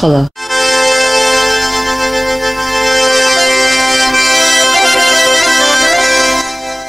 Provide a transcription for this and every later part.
кала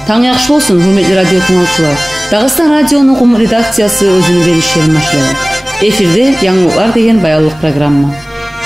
таң жакшы болсун урметтүү радио тыңоочулар дагыстан радионун кум редакциясы өзүнүн бериштерин баштады эфирде жаңылыктар деген баялык программа.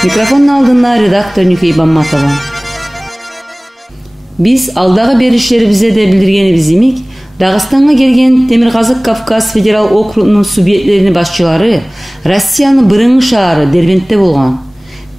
Микрофондун алдында редактор нүкей бамматова биз алдагы бериштерибизде да билдиргенибиз имик дагыстанга келген темир казык кавказ федерал округунун субъектилеринин башчылары россиянын бырыңы шаары дербентте болгон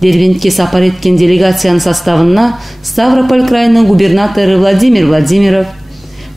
дербентке сапар эткен делегациянын составына ставрополь крайынын губернатору владимир владимиров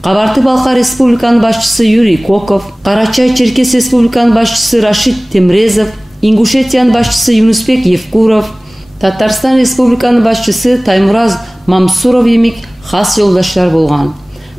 кабарты балкар республиканын башчысы юрий коков карачай черкес республиканын башчысы рашид темрезов ингушетиянын башчысы юнусбек евкуров татарстан республиканын башчысы таймураз мамсуров эмик хас жолдоштор болгон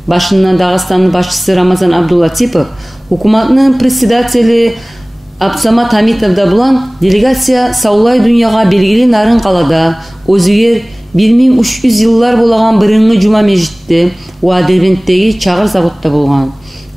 башынан дагыстандын башчысы рамазан абдулатипов укматынын председатели хамитов да булан делегация саулай дүйнөгө белгилүү нарын калада өзүгер бир миң үч жүз жылдар болаган бырыңы жума мечитте уадербенттеги чагыр заводдо болгон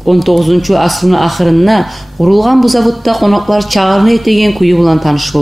он тогузунчу асырдын акырына курулган бул заводдо коноклор чагырны этеген күйүү менен тааныш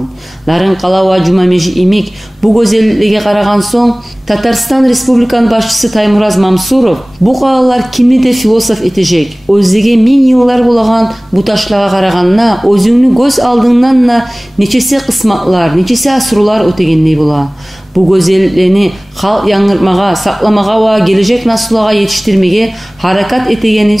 нарын кала жума мешит имик бул көзөмөлгө караган соң татарстан республиканын башчысы таймураз мамсуров бул каалар кимди де философ этежек? Өзүге миң жылдар болаган буташларга караганына өзүңнүн көз алдыңнан нечесе кысматлар нечесе асыруулар өтөгендей болот бул көзөмөлүни калк жаңыртмага сакламага ва келечек насулага жетиштирмеге аракат этегени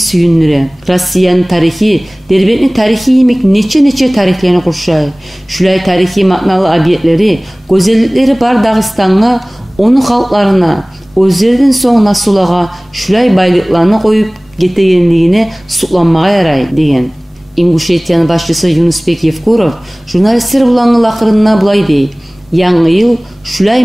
сүйүндүрө россиянын тарихи дербентин тарихи имик нече нече тарихлерин курушай ушулай тарихи мааналуу объектлери көзөмөлдөрү бар дагыстанга онун калкларына өздеринин соң насулага ушулай байлыкларны коюп кетегендигине суктанмага ярай деген. Ингушетиянын башчысы юнусбек евкуров журналисттер булаңы акырына булай дейт жаңы ел шүләй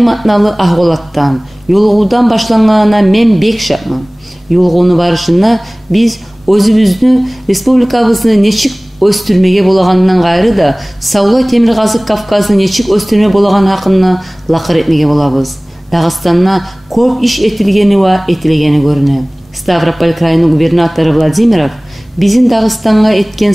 матналы ахвалаттан юлгуудан башланганына мен бек шатмын юлгуунун барышына биз өзүбүздү республикабызды нечик өстүрмеге болаганынан кайры да саулай темир кавказды нечик өстүрме болаганы хакында лакыр этмеге болобуз дагыстанна көп иш этилгени ва этилегени көрүнөт ставрополь крайынын губернатору владимиров биздин дагыстанга эткен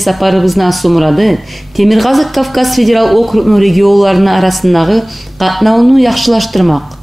сапарыбыздын асыл мурады темир казык кавказ федерал округунун регионлорунун арасындагы катноону жакшылаштырмак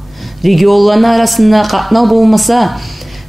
регионлордун арасында катноо болмаса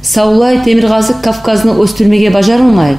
саулай темир казык кавказды өстүрмеге бажарылмай.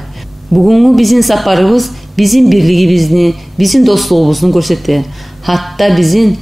Бүгүнкү биздин сапарыбыз биздин бирлигибизди биздин достугубузду көрсөтөт хатта биздин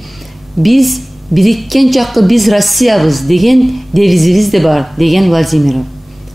биз бириккен жакы биз россиябыз деген девизибиз да бар деген владимиров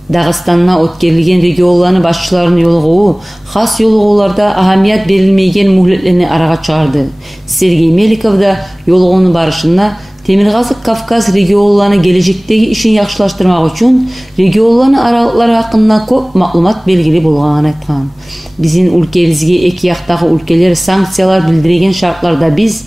дагыстанна өткөрүлгөн регионлордун башчыларынын жолугуу хас жолугууларда аhamiyat берилмеген мөһлөтлөрүнү арага чыгарды сергей меликов да жолугуунун барышында темир казык кавказ регионлорунун келечектеги ишин жакшылаштырмак үчүн регионлордун аралыктары хакында көп маалымат белгилүү болгонун айткан биздин өлкөбүзгө эки жактагы өлкөлөр санкциялар билдирген шартларда биз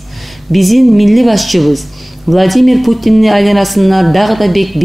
биздин милли башчыбыз владимир путиндин айланасына дагы да бек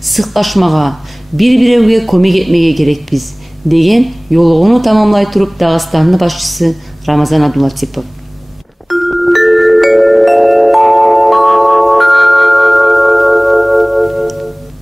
сыкашмага бири бирөөгө көмөк этмеге керекпиз деген жолугууну тамамлай туруп дагыстандын башчысы рамазан абдулатипов.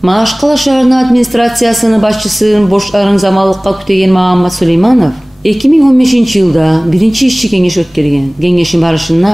Маашкала шаарынын администрациясынын башчысын боштарын замалыкка күтеген маамат сулейманов эки миң он бешинчи жылда биринчи ишчи кеңеш өткөргөн кеңештин барышында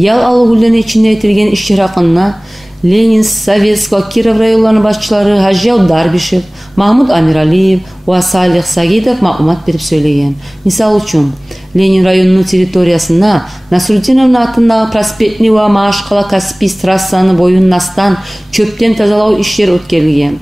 ял алуу күлдөрүнүн ичинде этилген иштер акынына ленинск советско киров районларынын башчылары ажал дарбишев махмуд амиралиев ва салих сагидов маалымат берип сөйлөгөн мисалы үчүн ленин районунун территориясына насруддиновдун атындагы проспектный ва маашкала каспий трассанын боюн астан чөптөн тазалоо иштери өткөрүлгөн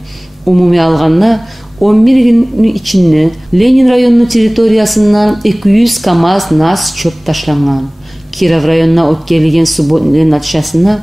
умумий алганда он бир күндүн ичинде ленин районунун территориясынан эки жүз камаз нас чөп ташланган киров районуна өткөрүлгөн субботнийлер натыйжасында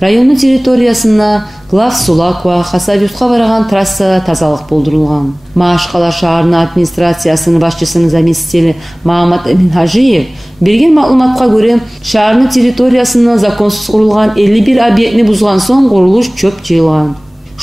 райондун территориясына глав сулакова хасавюртка барган трассада тазалык болдурулган маашкала шаарынын администрациясынын башчысынын заместители маамат эминхажиев берген маалыматка көрө шаардын территориясына законсуз курулган элүү бир объектини бузган соң курулуш чөп жыйылган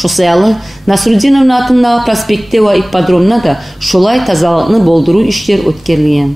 шосеялы насруддиновдун атындагы проспектте ва ипподромуна да ушулай тазалыкны болдуруу иштери өткөрүлгөн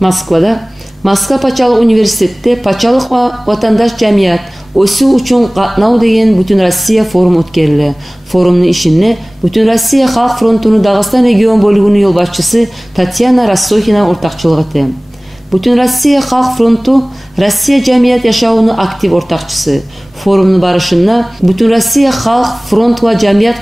москвада москва патшалык университетте патшалык ватандаш жамият өсүү үчүн катнау деген бүтүн россия форум өткөрүлдү форумдун ишине бүтүн россия халк фронтунун дагыстан регион бөлүгүнүн башчысы татьяна рассохина ортакчылык этти бүтүн россия халк фронту россия жамият жашауунун актив ортакчысы. Форумдун барышында бүтүн россия халк фронт ва жамият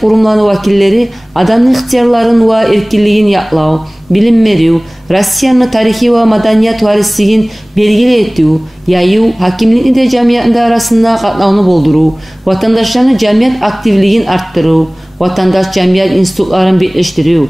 курумларынын вакилдери адамдын ыктыярларын ва эркиндигин яклау билим берүү россиянын тарыхый ва маданият варистигин белгилей этүү яюу хакимликте жамиятында арасында катнауну болдуруу ватандаштардын жамият активдигин арттыруу ватандаш жамият институтларын бирleşтирүү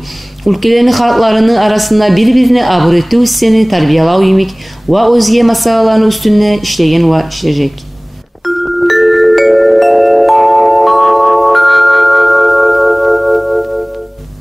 өлкөлөрдүн халкларынын арасында бири бирине абыреттүү иссени тарбиялау имик ва өзге маселалардын үстүнө иштеген ва иштешек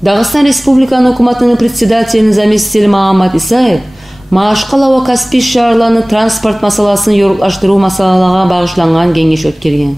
дагыстан республиканын өкмөтүнүн председателинин заместителі маамат исаев маашкала каспий шаарларынын транспорт маселасын йорукаштыруу маселаларга багышланган кеңеш өткөргөн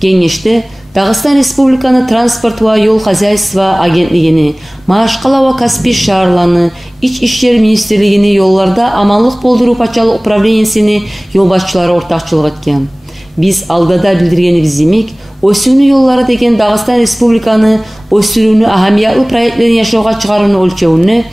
кеңеште Дағыстан Республиканы транспорт ва йол хозяйства агентлигини, Маш ва Каспий шаарланы, Ич иштер министрлигини йолларда аманлык болдыруу пачалы управлениясини жол башчылары ортакчылык эткен. Биз алдада билдиргенибиз демек, өсүүнү йоллары деген Дагыстан Республиканы өсүрүүнү ахамиятлуу проекттерин жашоого чыгарууну өлчөөнү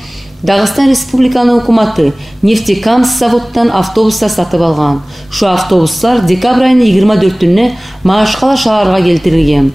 Дагыстан Республиканы өкмөтү нефтекам заводтан автобуста сатып алган. Шу автобуслар декабрь айынын 24-түнө маашкала шаарга келтирилген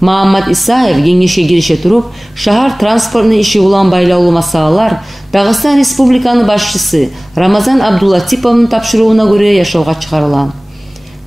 Маамат Исаев кеңешке келіше тұрып, шаһар транспортны іші улам байлаулы масалалар Дағыстан Республиканы башчысы Рамазан абдуллатиповның тапшыруына көре яшауға чыгарыла.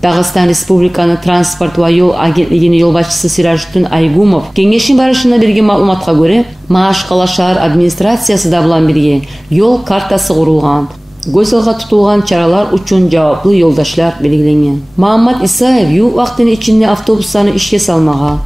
Дағыстан Республиканы транспорт ва жол агенттигинин жол башчысы Сираждин Айгумов кеңештин барышына берген маалыматка көре Мағаш шаар администрациясы да булан бирге жол картасы курулган алга тутулган чаралар үчүн жауаптуу жолдоштор белгиленген. Маамат исаев жук убакыттын ичинде автобустарды ишке салмага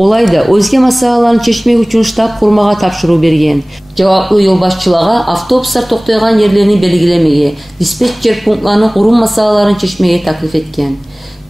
Олайда өзге маселаларын чечмек үчүн штаб курмага тапшыруу берген. Жауаптуу жол автобустар токтогон жерлерин белгилемеге диспетчер пунктларын куруу маселаларын чечмеге таклиф эткен.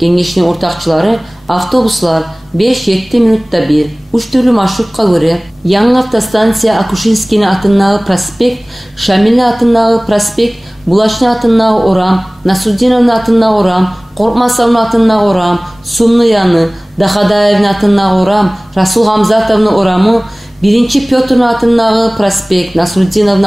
Кеңештин ортакчылары автобуслар беш жети минутта бир үч түрлүү маршрутка көрө жаңы автостанция акушинскийни атындагы проспект шамиле атындагы проспект булачный атындагы орам насудиновдун атындагы орам коркмасовдун атындагы орам сумныяны дахадаевдин атындагы урам расул хамзатовдун урамы биринчи петрдун атындагы проспект насруддиновдун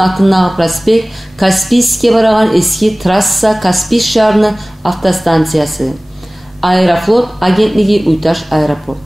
атындагы проспект каспийскке барган эски трасса каспий шаарынын автостанциясы аэрофлот агенттиги уйташ аэропорт.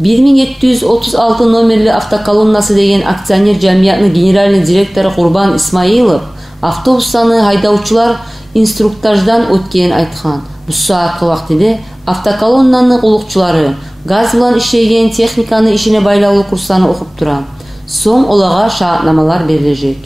Эки жүз отуз алты номерлүү автоколоннасы деген акционер жамиятынын генеральный директору курбан исмаилов автобустаны хайдоочулар инструктаждан өткенин айткан. Бусу аркы вактиде автоколоннанын улукчулары газ менен иштеген техниканын ишине байлаулуу курстарын окуп турат. Соң олага шаартнамалар берилежек.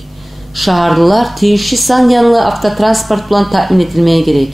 Шаардылар тийиштүү санкциялы автотранспорт менен таамин этилмеги керек.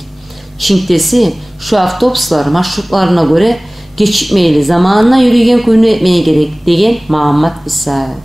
Чиңтеси ушу автобустар маршрутларына көрө кечикмейли заманына жүргөн күнү этмеги керек деген маамат исаев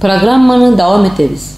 программаны давам этебиз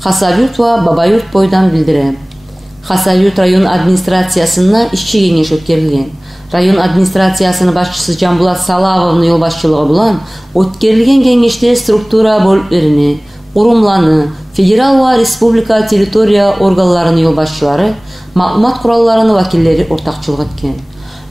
хасавюрт ва бабаюрт бойдон билдирем хасавюрт район администрациясына ишчи кеңеш өткөрүлгөн район администрациясынын башчысы жамбулат салавовдун жол башчылыгы менен өткөрүлгөн кеңеште структура бөлүклөрүнү курумларны федерал ва республика территория органдарынын жол башчылары маалымат куралдарынын вакилдери ортакчылык эткен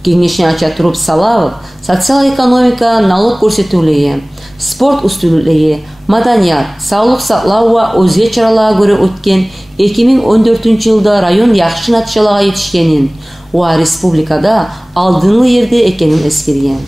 кеңешин ача туруп салавов социал экономика налог көрсөтүүлүгү спорт үстүнлүгү маданият саулык сактоо ва өзге чараларга көрө өткен эки миң он төртүнчү жылда район жакшы натыйжаларга жетишкенин ва республикада алдыңкы жерде экенин эскерген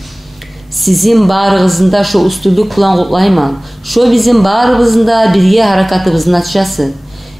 сиздин баарыңыздын да ошо үстүндүк менен кутлайман ошо биздин баарыбыздын да бирге аракатыбыздын натыйжасы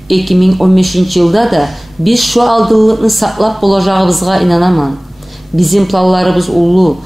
эки миң он бешинчи жылда да биз ушул алдыңкылыкты саклап болажагыбызга инанаман биздин пландарыбыз улуу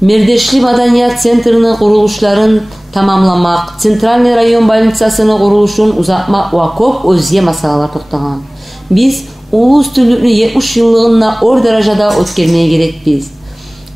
мердешлик маданият центринин курулушларын тамамламак центральный район больницасынын курулушун узартмак ва көп өзге маселалар токтогон биз улуу үстүнлүктүн жетимиш жылдыгына ор даражада өткөрмөй керекпиз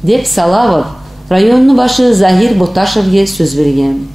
деп салавов райондун башы захир боташевге сөз берген.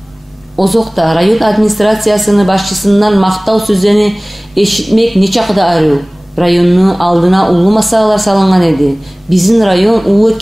Озокта район администрациясынын башчысынан мактоо сөздөрүн эшитмек нече акыда аруу райондун алдына улуу маселалар салынган эди биздин район улуу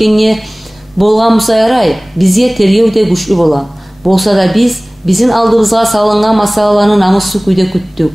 экенге болгон мусаярай бизге тергөөдө күчтүү болот болсо да биз биздин алдыбызга салынган масалаларды намыстуу күйдө күттүк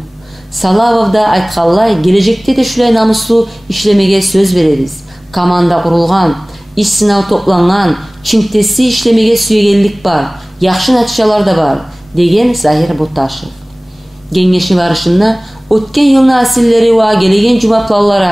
салавов да айтканлай келечекте да ушулай намыстуу иштемеге сөз беребиз команда курулган иш сынау топланган чиңтеси иштемеге сүйөгелдик бар жакшы натыйжалар да бар деген захир буташев кеңеши барышында өткен жылдын аселери ва келеген жума планлары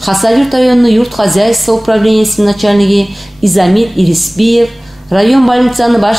хасавюрт районунун юрт хозяйства управлениясынын начальниги изамит ирисбиев район больницанын баш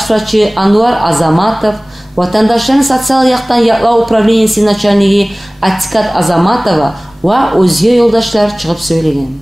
ануар азаматов ватандаштарын социал жактан яклоо управлениясынын начальниги атикат азаматова ва өзге жолдаштар чыгып сөйлөгөн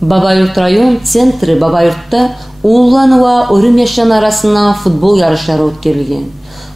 бабаюрт район центрі бабаюртта уулан ва өрүм яшан арасында футбол ярыштары өткөрүлгөн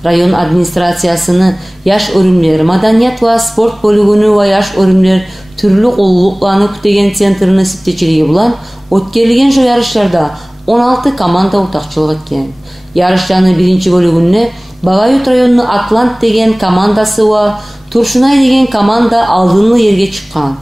район администрациясыны жаш өрүмлер маданият ва спорт бөлүгүнү ва жаш өрүмлер түрлүү колулукларны күтөгөн центринин септечилиги булан өткөрүлгөн ошол ярыштарда он алты команда утакчылык эткен ярыштардын биринчи бөлүгүнө бабаюрт районунун атлант деген командасы ва туршунай деген команда алдыңкы жерге чыккан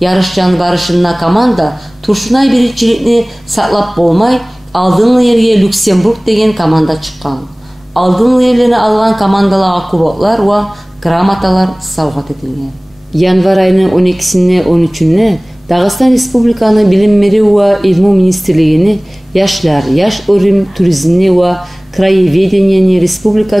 ярыштын барышында команда туршунай биринчиликни саклап болмай алдыңкы жерге люксембург деген команда чыккан алдыңкы жерлерни алган командаларга кубоклор ва грамоталар сабгат этилген январь айынын он экисине он үчүнө дагыстан республиканын билим берүү ва илму министрлигини жаштар жаш өрүм туризмни ва краеведениени республика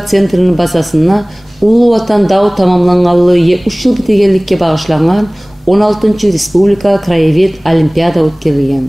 центринин базасына улуу ватан дау тамамланганлыгы жетимиш жыл бітегенлікке багышланган 16 республика краевед олимпиада өткөрүлгөн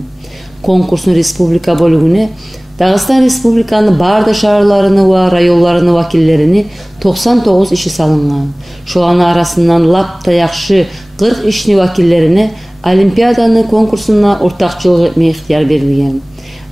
конкурстун республика бөлүгүнө дагыстан республиканын баардык шаарларыны ва районларынын вакилдерине 99 иши салынган шулардын арасынан лапта жакшы 40 ишни вакилдерине олимпиаданы конкурсуна ортакчылык этме ыктыяр берилген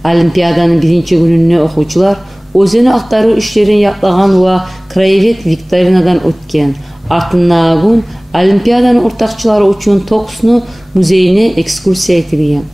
олимпиаданын биринчи күнүнө окуучулар өзүнүн актаруу иштерин яклаган ва краевед викторинадан өткен артынагы күн олимпиаданын уртакчылары үчүн токусну музейине экскурсия этилген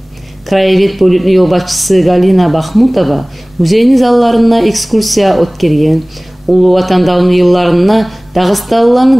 краевед бөлүгүнүн галина бахмутова музейдин залларына экскурсия өткөргөн улуу ватан дауынын жылдарына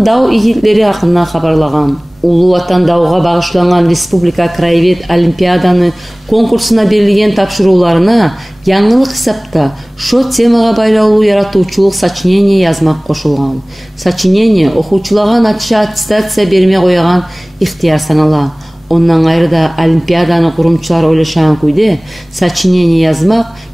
дау ийгиликтери акына кабарлаган улуу ватан дауга багышланган республика краевед олимпиаданы конкурсуна берилген тапшырууларына яңылык хисапта шо темага байлаулуу яратуучулук сочинение yazмак кошулган сочинение окуучуларга нача аттестация бермей койгон ыктыяр саналат ондан да олимпиаданы курумчулар ойлошогон күйдө сочинение yazмак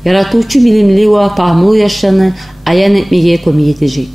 яратуучу билимли ва жашаны аян этмеге көмөк этежек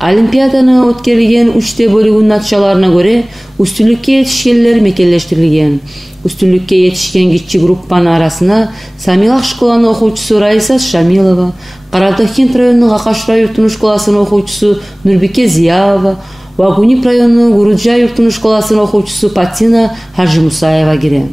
олимпиаданы өткөрүлгөн үчтө бөлүгүнүн натыйжаларына көрө үстүнлүккө жетишкенлер мекендештирилген үстүнлүккө жетишкен кичи группанын арасына самилак школанын окуучусу раиса шамилова каратахент районунун какашура юртунун школасынын окуучусу нурбике зиябова вагунип районунун гуруджа юртунун школасынын окуучусу патина хажымусаева кирет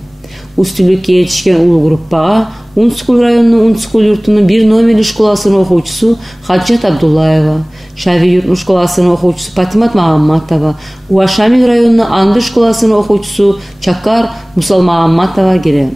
үстүлүккө жетишкен улуу группага унскул районунун унскул юртунун бир номерлүү школасынын окуучусу хаджат абдуллаева шави юртунун школасынын окуучусу патимат магамматова уашамил районунун анды школасынын окуучусу чакар мусалмагамматова кирет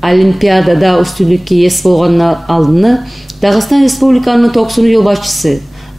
олимпиадада үстүнлүккө эс болгондун алдыны дагыстан республиканын токусунун жол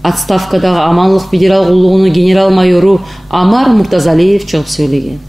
башчысы отставкадагы аманлык федерал куллугунун генерал майору амар муртазалиев чыгып сөйлөгөн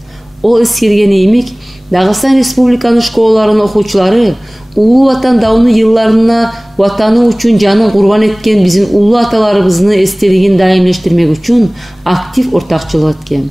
ол эскерген иймик дагыстан республиканын школаларынын окуучулары улуу ватан дауынын жылдарына ватаны үчүн жанын курбан эткен биздин улуу аталарыбыздын эстелигин даимлештирмек үчүн актив ортакчылык эткен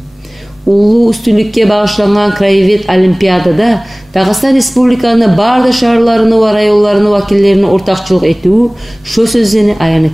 улуу үстүнлүккө багышланган краевед олимпиадада дагыстан республиканын баардык шаарларыны ва районларынын вакилдерине ортакчылык этүү шо сөзүнө аян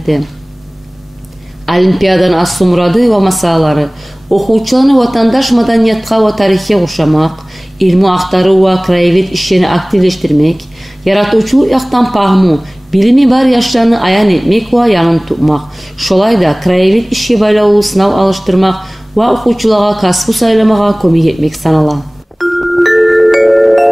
олимпиаданын асыл мурады ва масалалары окуучуларны ватандаш маданиятка ва тарихке кушамак илму актаруу ва краевед ишени активдештирмек яратуучулук жактан паамуу билими бар жаштарны аян этмек ва янын тутмак ошолай да краевед ишке байлаулуу сынав алыштырмак ва окуучуларга касыбы сайламага көмөк этмек саналат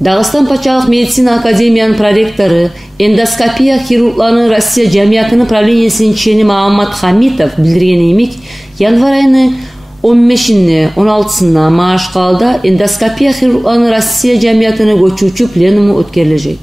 дагыстан патшалык медицина академиянын проректору эндоскопия хирургларынын россия жамиятынын правлениясынын чени маамат хамитов билдирген эмик январь айынын он бешине он алтысына маашкалда эндоскопия хирургларынын россия жамиятына көчүүчү пленуму өткөрүлөжек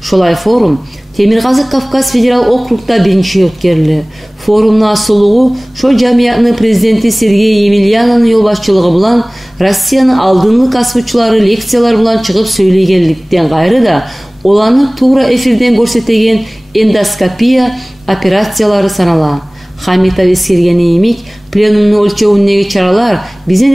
ушулай форум темир казык кавказ федерал округда биринчи өткөрүлдү форумдун асылугу шо жамиятынын президенти сергей емельянонун жол башчылыгы менен россиянын алдыңкы касыбчылары лекциялар менен чыгып сүйлөгендиктен кайры да оланы туура эфирден көрсөтеген эндоскопия операциялары санала хамитов эскерген эмик пленумдун өлчөмүндөгү чаралар биздин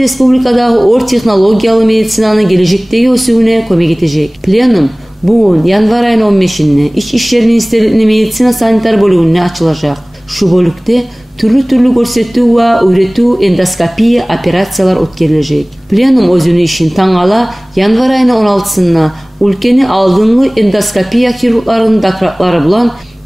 республикадагы ор технологиялуу медицинанын келечектеги өсүүнүнө көмөк этежек пленум январь айынын он бешинде ички иштер министрлигинин медицина санитар ачылacak ушул бөлүктө түрлүү түрлүү көрсөтүү ва үйрөтүү эндоскопия операциялар өткөрүлөжек пленум өзүнүн ишин таң ала январь айынын он алтысына өлкөнүн алдыңкы эндоскопия хирургларынын докладдары менен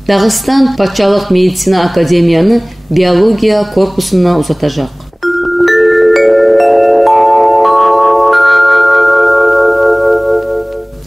дагыстан патшалык медицина академияны биология корпусуна узатacak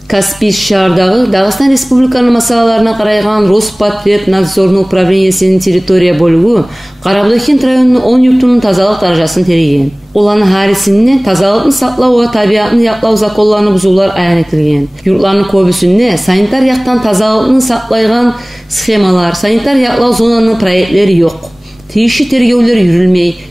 каспий шаардагы дагыстан республиканын маселелерине карайган роспотребнадзордун управлениясынын территория бөлүгү карабулакент районунун он юртунун тазалык даражасын териген улардын арисинде тазалыкты сактоо ва табиятты яклоо закондорун бузуулар аян этилген. Юртлардын көбүсүндө санитар жактан тазалыкты сактайган схемалар санитар яклоо зонанын проекттери жок тийиштүү тергөөлөр жүрүлмөй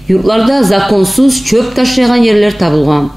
юртларда законсуз чөп ташыйган жерлер табылган.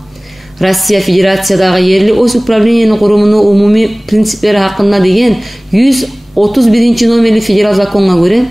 Россия федерациядагы ээрлик өз управлениянын курумунун умумий принциптери хакында деген жүз отуз биринчи номерлик федерал законго көрө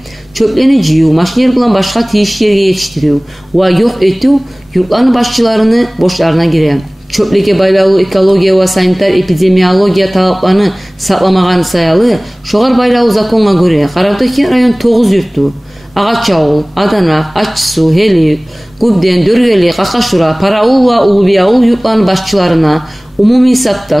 чөплөрнү жыюу машинелер менен башка тийиштүү жерге жетиштирүү ва жок этүү юртлардын башчыларынын боштарына кире чөплекке байлаулуу экология ва санитар эпидемиология талаптарын сакламаган саялы шогар байлаулуу законго көрө карабаткен район тогуз юртту агач ауыл аданак ачы суу эли гүбден дөргели какашура параул ва улуби ауыл юртларынын башчыларына умумий эсапта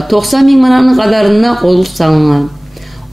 токсон миң манаттын кадарына кол салынган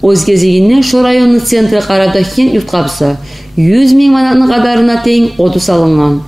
өз кезегинде ошол райондун центри карабаткен юрткабыза жүз миң манаттын кадарына тең оду салынган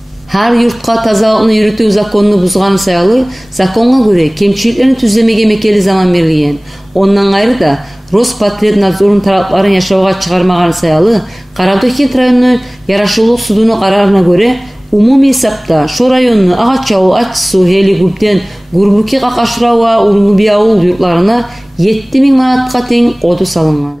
ар юртка тазалыкны үйрөтүү законду бузганы саялы законго көрө кемчиликтерин түзөмөгө эмекели заман берилген ондан кайры да роспотребнадзордун тараптарын жашоого чыгармаганы саялы карабаткен районунун ярашуулук судунун карарына көрө умумий эсапта ошол райондун агач абыл ачы суу гүбден гурбуки какашура ва улуби ауыл юртларына жети миң манатка тең оду салынган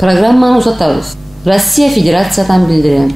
программаны узатабыз россия федерациядан билдирем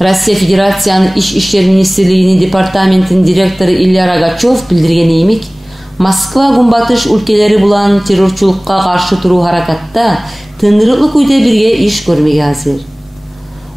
россия федерациянын ички иштер министрлигинин департаментинин директору илья рогачев билдирген эмик москва күнбатыш өлкөлөрү менен террорчулукка каршы туруу аракатта тындырыклуу күйдө бирге иш көрмөгө азыр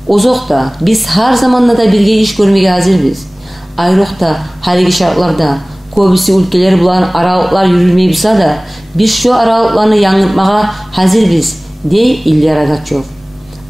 озокто биз ар заманда да бирге иш көрмөгө азырбыз айрокто халиги шартларда көбүсү өлкөлөр менен аралыктар жүрүлмөй турса да биз ошол аралыктарны жаңыртмага азырбыз дей илья рогачев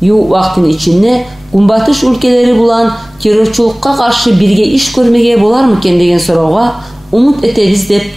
ю убакыттын ичинде күнбатыш өлкөлөрү менен террорчулукка каршы бирге иш көрмөгө болармыкен деген суроого умут этебиз деп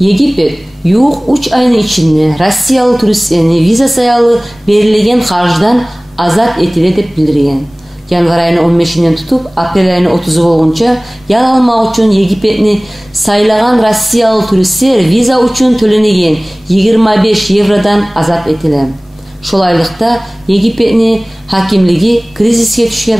египет юук үч айдын ичинде россиялык туристтерни виза саялы берилген каржыдан азат этиле деп билдирген. Январь айынын он бешинен тутуп апрель айынын отузу болгончо ял алмак үчүн египетни сайлаган россиялык туристтер виза үчүн төлөнеген жыйырма беш евродон азат этиле ушул айлыкта египетни хакимлиги кризиске түшкөн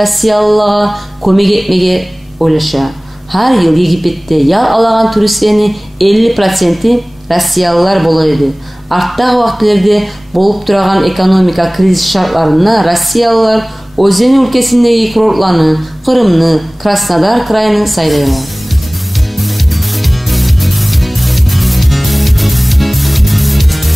россиялыларга көмөк этмекке ойлошу ар жыл египетте ял алаган туристтердин элүү проценти россиялылар болот эди арттагы убактылерде болуп турган экономика кризис шартларында россиялылар өзен өлкесиндеги курортларны кырымны краснодар крайын сайлайбы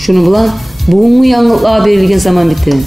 шуну булан бүгүнкү жаңылыктарга берилген заман битти